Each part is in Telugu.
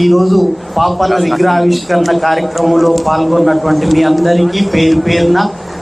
ఈరోజు పాపన్న విగ్రహావిష్కరణ కార్యక్రమంలో పాల్గొన్నటువంటి మీ అందరికీ పేరు పేరున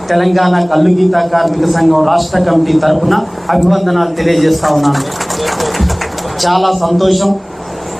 తెలంగాణ కల్లు గీత కార్మిక సంఘం రాష్ట్ర కమిటీ తరఫున అభివందనాలు తెలియజేస్తా ఉన్నాను. చాలా సంతోషం.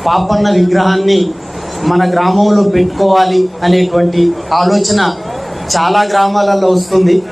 పాపన్న విగ్రహాన్ని మన గ్రామంలో పెట్టుకోవాలి అనేటువంటి ఆలోచన చాలా గ్రామాలలో వస్తుంది.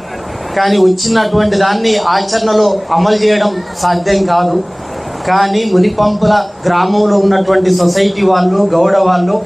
కానీ వచ్చినటువంటి దాన్ని ఆచరణలో అమలు చేయడం సాధ్యం కాదు. కానీ మునిపంపుల గ్రామంలో ఉన్నటువంటి సొసైటీ వాళ్ళు గౌడ వాళ్ళు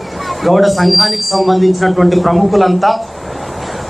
గౌడ సంఘానికి సంబంధించినటువంటి ప్రముఖులంతా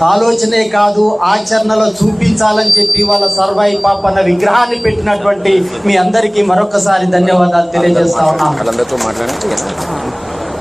ఆలోచనే కాదు ఆచరణలో చూపించాలని చెప్పి వాళ్ళ సర్వాయి పాపన్న విగ్రహాన్ని పెట్టినటువంటి మీ అందరికీ మరొకసారి ధన్యవాదాలు తెలియజేస్తా ఉన్నాను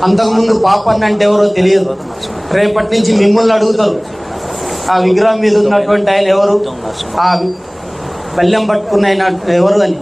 అంతకుముందు పాపన్న అంటే ఎవరో తెలియదు. రేపటి నుంచి మిమ్మల్ని అడుగుతారు. ఆ విగ్రహం మీద ఉన్నటువంటి ఆయన ఎవరు? ఆ బల్యం పట్టుకున్న ఆయన ఎవరు అని?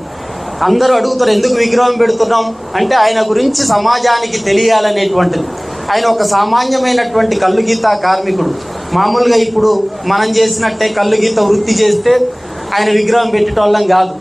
అందరూ అడుగుతారు ఎందుకు విగ్రహం పెడుతున్నాం? అంటే ఆయన గురించి సమాజానికి తెలియాలనేటువంటిది. ఆయన ఒక సామాన్యమైనటువంటి కళ్ళు గీత కార్మికుడు. మామూలుగా ఇప్పుడు మనం చేసినట్టే కళ్ళు గీత వృత్తి చేస్తే ఆయన విగ్రహం పెట్టేటోళ్ళం కాదు.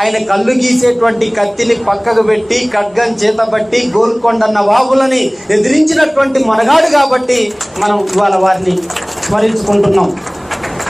ఆయన కళ్ళు గీసేటువంటి కత్తిని పక్కకు పెట్టి ఖడ్గం చేతబట్టి గోల్కొండన్న వాగులని ఎదిరించినటువంటి మనగాడు కాబట్టి మనం ఇవాళ వారిని స్మరించుకుంటున్నాం.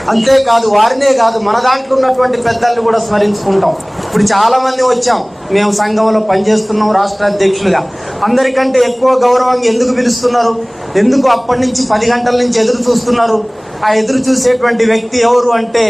అంతేకాదు వారినే కాదు మన దాంట్లో ఉన్నటువంటి పెద్దల్ని కూడా స్మరించుకుంటాం. ఇప్పుడు చాలా మంది వచ్చాం. మేము సంఘంలో పనిచేస్తున్నాం రాష్ట్ర అధ్యక్షులుగా. అందరికంటే ఎక్కువ గౌరవంగా ఎందుకు పిలుస్తున్నారు? ఎందుకు అప్పటి నుంచి పది గంటల నుంచి ఎదురు చూస్తున్నారు? ఆ ఎదురు చూసేటువంటి వ్యక్తి ఎవరు అంటే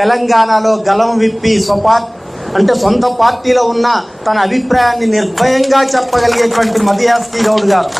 తెలంగాణలో గలం విప్పి స్వపార్ అంటే సొంత పార్టీలో ఉన్న తన అభిప్రాయాన్ని నిర్భయంగా చెప్పగలిగేటువంటి మదియాస్కి గౌడ్ గారు.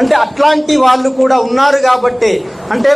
అంటే అట్లాంటి వాళ్ళు కూడా ఉన్నారు కాబట్టి అంటే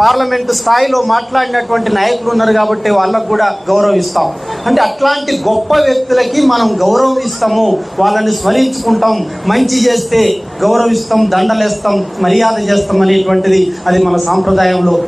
పార్లమెంటు స్థాయిలో మాట్లాడినటువంటి నాయకులు ఉన్నారు కాబట్టి వాళ్ళకు కూడా గౌరవిస్తాం అంటే అట్లాంటి గొప్ప వ్యక్తులకి మనం గౌరవం ఇస్తాము వాళ్ళని స్మరించుకుంటాం. మంచి చేస్తే గౌరవిస్తాం దండలేస్తాం మర్యాద చేస్తాం అనేటువంటిది అది మన సాంప్రదాయంలో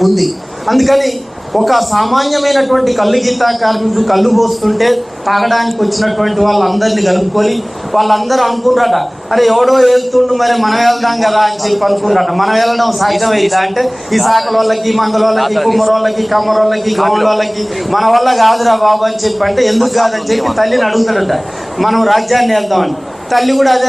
ఉంది. అందుకని ఒక సామాన్యమైనటువంటి కళ్ళు గీత కార్మికుడు కళ్ళు పోస్తుంటే తాగడానికి వచ్చినటువంటి వాళ్ళందరినీ కలుపుకొని వాళ్ళందరూ అనుకున్నారట అరే ఎవడో వెళ్తుండు మరి మనం వెళ్దాం కదా అని చెప్పి అనుకున్నారట మనం వెళ్ళడం సాధ్యమైందా అంటే ఈ శాఖల వాళ్ళకి మంగళ వాళ్ళకి కుమ్మర వాళ్ళకి కమ్మర వాళ్ళకి వాళ్ళకి మన వల్ల కాదురా బాబు అని చెప్పి అంటే ఎందుకు కాదని చెప్పి తల్లిని అడుగుతాడట. మనం రాజ్యాన్ని వెళ్దామని తల్లి కూడా అదే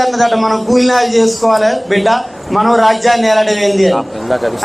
అన్నదట మనం కూలినాలు చేసుకోవాలి బిడ్డ మనం రాజ్యాన్ని ఏలడం ఏంది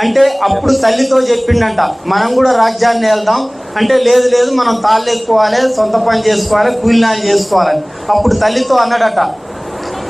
అంటే అప్పుడు తల్లితో చెప్పిండంట మనం కూడా రాజ్యాన్ని వెళ్దాం అంటే లేదు లేదు మనం తాళ్ళు ఎక్కువాలి సొంత పని చేసుకోవాలి కూలినాలు చేసుకోవాలని. అప్పుడు తల్లితో అన్నాడట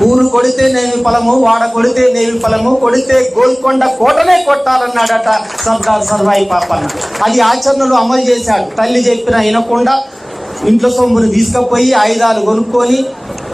ఊరు కొడితే నేమి ఫలము వాడ కొడితే నేమి ఫలము కొడితే గోల్కొండ కోటనే కొట్టాలన్నాడట సర్దార్ సర్వాయి పాపన్న. అది ఆచరణలో అమలు చేశాడు. తల్లి చెప్పిన వినకుండా ఇంట్లో సొమ్ముని తీసుకుపోయి ఆయుధాలు కొనుక్కొని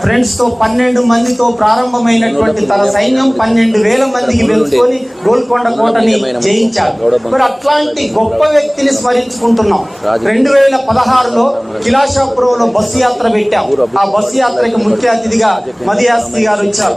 ఫ్రెండ్స్తో పన్నెండు మందితో ప్రారంభమైనటువంటి తన సైన్యం పన్నెండు వేల మందికి వెళ్తుకొని గోల్కొండ కోటని జయించారు. మరి అట్లాంటి గొప్ప వ్యక్తిని స్మరించుకుంటున్నాం. రెండు వేల పదహారులో కిలాషాపురంలో బస్సు యాత్ర పెట్టాం. ఆ బస్సు యాత్రకి ముఖ్య అతిథిగా మదియాస్తి గారు వచ్చారు.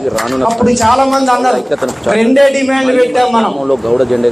అప్పుడు చాలా మంది అన్నారు రెండే డిమాండ్లు పెట్టాం మనం.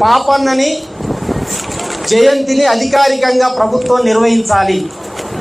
పాపన్నని జయంతిని అధికారికంగా ప్రభుత్వం నిర్వహించాలి.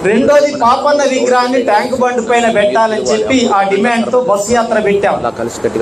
రెండోది పాపన్న విగ్రహాన్ని ట్యాంక్ బండ్ పైన పెట్టాలని చెప్పి ఆ డిమాండ్తో బస్సు యాత్ర పెట్టాం.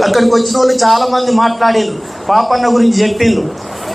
అక్కడికి వచ్చిన వాళ్ళు చాలా మంది మాట్లాడారు పాపన్న గురించి చెప్పిండ్రు.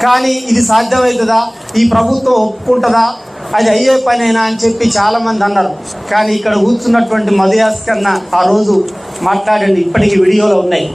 కానీ ఇది సాధ్యమవుతుందా? ఈ ప్రభుత్వం ఒప్పుకుంటుందా? అది అయ్యే పనేనా అని చెప్పి చాలా మంది అన్నారు. కానీ ఇక్కడ కూర్చున్నటువంటి మధుయాస్ కన్నా ఆ రోజు మాట్లాడండి ఇప్పటికీ వీడియోలో ఉన్నాయి.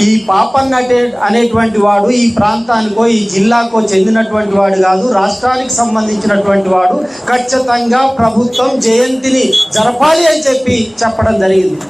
ఈ పాపన్న అనేటువంటి వాడు ఈ ప్రాంతానికో ఈ జిల్లాకో చెందినటువంటి వాడు కాదు. రాష్ట్రానికి సంబంధించినటువంటి వాడు. ఖచ్చితంగా ప్రభుత్వం జయంతిని జరపాలి అని చెప్పి చెప్పడం జరిగింది.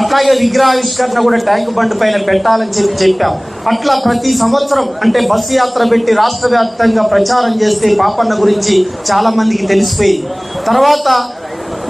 అట్లాగే విగ్రహావిష్కరణ కూడా ట్యాంక్ బండ్ పైన పెట్టాలని చెప్పి చెప్పాం. అట్లా ప్రతి సంవత్సరం అంటే బస్సు యాత్ర పెట్టి రాష్ట్ర వ్యాప్తంగా ప్రచారం చేస్తే పాపన్న గురించి చాలా మందికి తెలిసిపోయింది. తర్వాత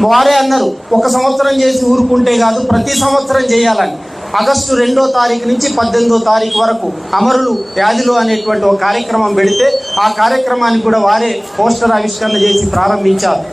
వారే అన్నారు ఒక సంవత్సరం చేసి ఊరుకుంటే కాదు ప్రతి సంవత్సరం చేయాలని. ఆగస్టు రెండో తారీఖు నుంచి పద్దెనిమిదో తారీఖు వరకు అమరులు వ్యాధులు అనేటువంటి ఒక కార్యక్రమం పెడితే ఆ కార్యక్రమానికి కూడా వారే పోస్టర్ ఆవిష్కరణ చేసి ప్రారంభించారు.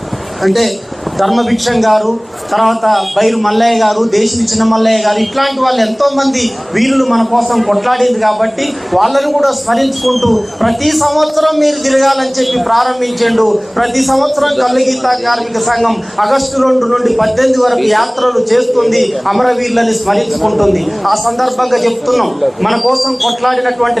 అంటే ధర్మభిక్షం గారు తర్వాత బైరు మల్లయ్య గారు దేశిని చిన్న మల్లయ్య గారు ఇట్లాంటి వాళ్ళు ఎంతో మంది వీరులు మన కోసం కొట్లాడింది కాబట్టి వాళ్ళని కూడా స్మరించుకుంటూ ప్రతి సంవత్సరం మీరు తిరగాలని చెప్పి ప్రారంభించండు. ప్రతి సంవత్సరం కల్లుగీత కార్మిక సంఘం ఆగస్టు రెండు నుండి పద్దెనిమిది వరకు యాత్రలు చేస్తుంది అమరవీరులని స్మరించుకుంటుంది. ఆ సందర్భంగా చెప్తున్నాం మన కోసం కొట్లాడినటువంటి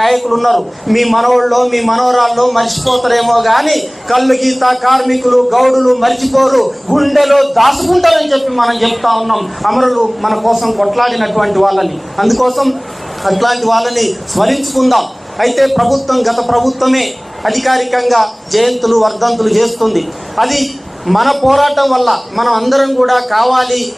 నాయకులు ఉన్నారు. మీ మనోళ్ళలో మీ మనోరాల్లో మర్చిపోతారేమో కానీ కళ్ళు గీత కార్మికులు గౌడులు మర్చిపోరు. గుండెలో దాచుకుంటారని చెప్పి మనం చెప్తా ఉన్నాం. అమరులు మన కోసం కొట్లాడినటువంటి వాళ్ళని. అందుకోసం అట్లాంటి వాళ్ళని స్మరించుకుందాం. అయితే ప్రభుత్వం గత ప్రభుత్వమే అధికారికంగా జయంతులు వర్ధంతులు చేస్తుంది. అది మన పోరాటం వల్ల మనం అందరం కూడా కావాలి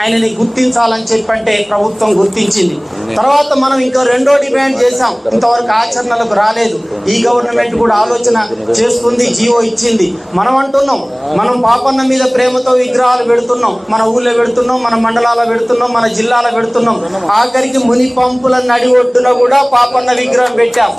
ఆయనని గుర్తించాలని చెప్పంటే ప్రభుత్వం గుర్తించింది. తర్వాత మనం ఇంకా రెండో డిమాండ్ చేశాం. ఇంతవరకు ఆచరణలకు రాలేదు. ఈ గవర్నమెంట్ కూడా ఆలోచన చేస్తుంది జీవో ఇచ్చింది. మనం అంటున్నాం మనం పాపన్న మీద ప్రేమతో విగ్రహాలు పెడుతున్నాం మన ఊళ్ళో పెడుతున్నాం మన మండలాల పెడుతున్నాం మన జిల్లాలో పెడుతున్నాం. ఆఖరికి ముని పంపుల నడి ఒడ్డున కూడా పాపన్న విగ్రహం పెట్టాం.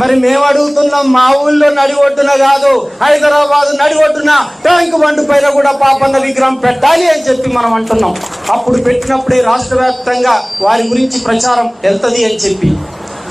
మరి మేము అడుగుతున్నాం మా ఊళ్ళో నడిగొడ్డున కాదు హైదరాబాద్ నడిగొడ్డున ట్యాంక్ బండ్ పైన కూడా పాపన్న విగ్రహం పెట్టాలి అని చెప్పి మనం అంటున్నాం. అప్పుడు పెట్టినప్పుడే రాష్ట్ర వ్యాప్తంగా వారి గురించి ప్రచారం వెళ్తుంది అని చెప్పి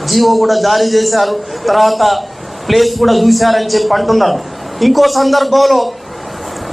జీవో కూడా జారీ చేశారు. తర్వాత ప్లేస్ కూడా చూశారని చెప్పి అంటున్నారు. ఇంకో సందర్భంలో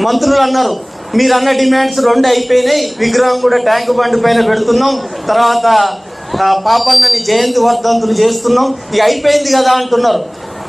మంత్రులు అన్నారు మీరు అన్న డిమాండ్స్ రెండు అయిపోయినాయి విగ్రహం కూడా ట్యాంక్ బండి పైన పెడుతున్నాం తర్వాత పాపన్నని జయంతి వర్ధంతులు చేస్తున్నాం. ఇక అయిపోయింది కదా అంటున్నారు.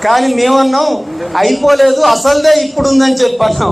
కానీ మేమన్నాం అయిపోలేదు అసలుదే ఇప్పుడు ఉందని చెప్పన్నాం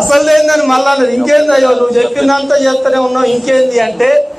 అసలుదేందని మళ్ళా ఇంకేంది అయ్యో నువ్వు చెప్పిందంతా చేస్తూనే ఉన్నావు. ఇంకేంది అంటే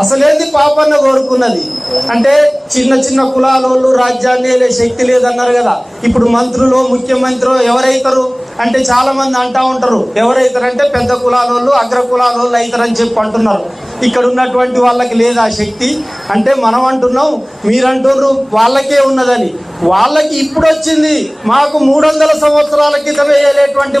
అసలేంది పాపన్న కోరుకున్నది? అంటే చిన్న చిన్న కులాలోళ్ళు రాజ్యాన్ని శక్తి లేదన్నారు కదా. ఇప్పుడు మంత్రులు ముఖ్యమంత్రులు ఎవరైతారు? అంటే చాలా మంది అంటా ఉంటారు. ఎవరైతారంటే పెద్ద కులాలోళ్ళు అగ్ర కులాలోళ్ళు అవుతారని చెప్పి అంటున్నారు. ఇక్కడ ఉన్నటువంటి వాళ్ళకి లేదు ఆ శక్తి. అంటే మనం అంటున్నాం మీరంటున్నారు వాళ్ళకే ఉన్నదని. వాళ్ళకి ఇప్పుడు వచ్చింది మాకు మూడు వందల సంవత్సరాల క్రితమే వేయలేటువంటి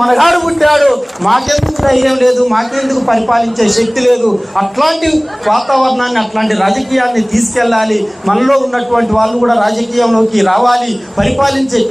మనగాడు పుట్టాడు. మాకెందుకు ధైర్యం లేదు మాకెందుకు పరిపాలించే శక్తి లేదు. అట్లాంటి వాతావరణాన్ని అట్లాంటి రాజకీయాన్ని తీసుకెళ్ళాలి. మనలో ఉన్నటువంటి వాళ్ళు కూడా రాజకీయంలోకి రావాలి పరిపాలించే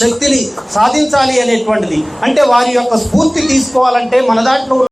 శక్తిని సాధించాలి అనేటువంటిది. అంటే వారి యొక్క స్ఫూర్తి తీసుకోవాలంటే మన దాంట్లో